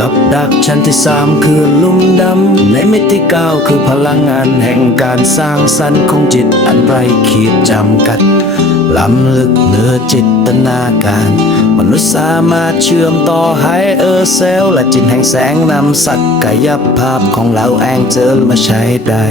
กับดักชั้นที่สามคือลุ่มดำ ในมิติเก้าคือพลังงานแห่งการสร้างสรรค์ของจิตอันไรขีดจำกัด ล้ำลึกเหนือจิตนาการ มนุษย์สามารถเชื่อมต่อไฮเออเซล และจิตแห่งแสงนำศักยภาพของเราแองเจิลมาใช้ได้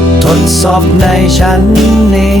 บททดสอบในชั้นนี้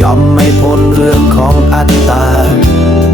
ยอมไม่พ้นเรื่องของอัตตา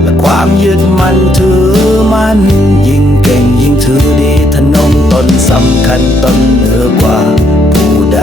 และความยึดมั่นถือมันยิ่งเก่งยิ่งถือดีทนงตนสำคัญตนเหนือกว่าผู้ใด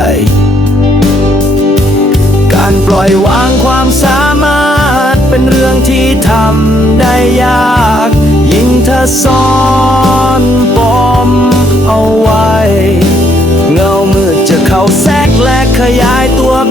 การปล่อยวางความสามารถเป็นเรื่องที่ทำได้ยาก ยิ่งเธอซ่อน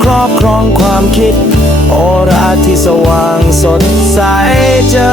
ครอบครองความคิด โอราที่สว่างสดใสจะ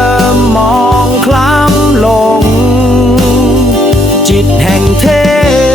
มองคล้ำลง จิตแห่งเท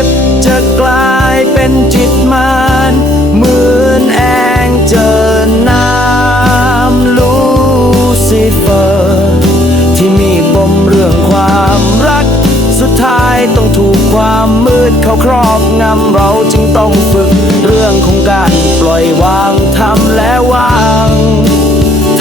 พ จะกลายเป็นจิตมารเหมือนแองเจิลน้ำลูซิเฟอร์ ที่มีปมเรื่องความรัก สุดท้ายต้องถูกความมืดเข้าครอบงำเราจึงต้องฝึกเรื่องของ อยวางทำและวาง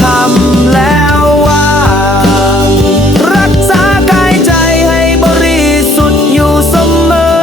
ทำแล้ววาง รักษากายใจให้บริสุทธิ์อยู่เสมอ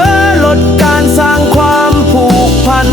ลดการสร้างความผูกพัน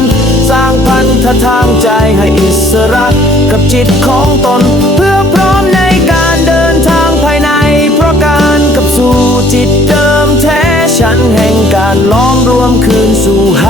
สร้างพันธทางใจให้อิสระกับจิตของตน เพื่อพร้อมในการเดินทางภายใน เพราะการกับสู่จิตเดิมแท้ฉันแห่งการล้อมรวมคืนสู่ไฮ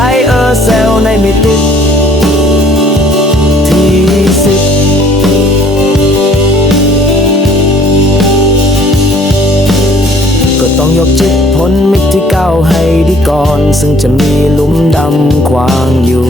ต้องยกจิตพ้นมิตรที่เก้าให้ดีก่อน ซึ่งจะมีลุมดำควางอยู่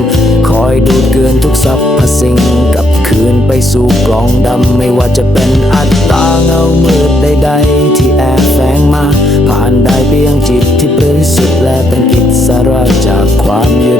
คอยดูดเกินทุกสรรพสิ่งกลับคืนไปสู่กล่องดำไม่ว่าจะเป็นอัตตาเงามืดใดๆ ที่แอบแฝงมา ผ่านได้เพียงจิตที่บริสุทธิ์และเป็นอิสระจากความยึด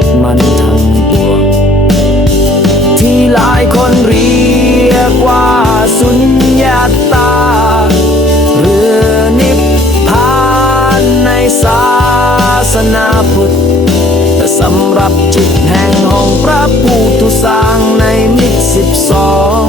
รับจิตแห่งองพระผู้ทุสร้างในมิตรสิบสอง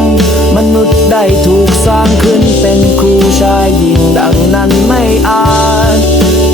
มนุษย์ได้ถูกสร้างขึ้นเป็นครูชายหญิงดังนั้นไม่อาจ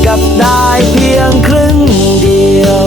กับได้เพียงครึ่งเดียว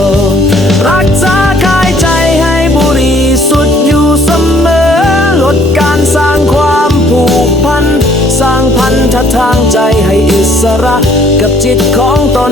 รักษากายใจให้บุริสุทธิ์อยู่เสมอ ลดการสร้างความผูกพัน สร้างพันธทางใจให้อิสระกับจิตของตน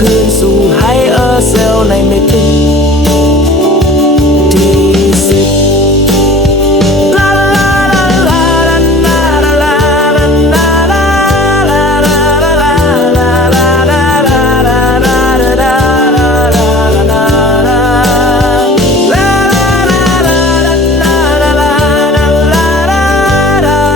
คืน